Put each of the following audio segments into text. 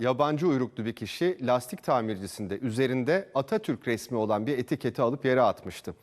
Yabancı uyruklu bir kişi lastik tamircisinde üzerinde Atatürk resmi olan bir etiketi alıp yere atmıştı.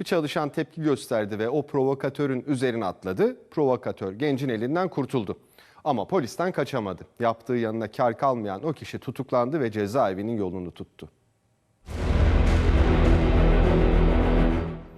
Bir çalışan tepki gösterdi ve o provokatörün üzerine atladı. Provokatör gencin elinden kurtuldu. Ama polisten kaçamadı. Yaptığı yanına kar kalmayan o kişi tutuklandı ve cezaevinin yolunu tuttu.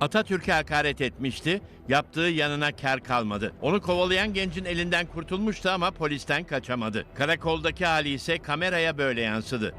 Atatürk'e hakaret etmişti, yaptığı yanına kar kalmadı. Onu kovalayan gencin elinden kurtulmuştu ama polisten kaçamadı. Karakoldaki hali ise kameraya böyle yansıdı.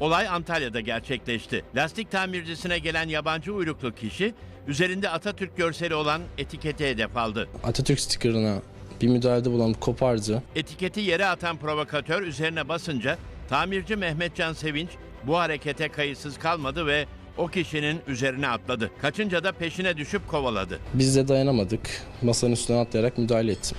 Olay Antalya'da gerçekleşti. Lastik tamircisine gelen yabancı uyruklu kişi üzerinde Atatürk görseli olan etiketi hedef aldı. Atatürk stikerine bir müdahalede bulunup kopardı. Etiketi yere atan provokatör üzerine basınca tamirci Mehmetcan Sevinç bu harekete kayıtsız kalmadı ve o kişinin üzerine atladı. Kaçınca da peşine düşüp kovaladı. Biz de dayanamadık. Masanın üstüne atlayarak müdahale ettim.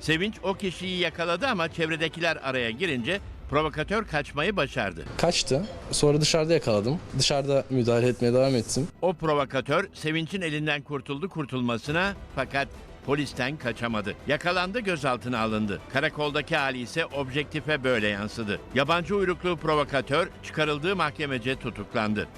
Sevinç o kişiyi yakaladı ama çevredekiler araya girince provokatör kaçmayı başardı. Kaçtı. Sonra dışarıda yakaladım. Dışarıda müdahale etmeye devam ettim. O provokatör Sevinç'in elinden kurtuldu kurtulmasına fakat polisten kaçamadı. Yakalandı gözaltına alındı. Karakoldaki hali ise objektife böyle yansıdı. Yabancı uyruklu provokatör çıkarıldığı mahkemece tutuklandı.